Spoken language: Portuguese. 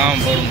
ஆ போடும்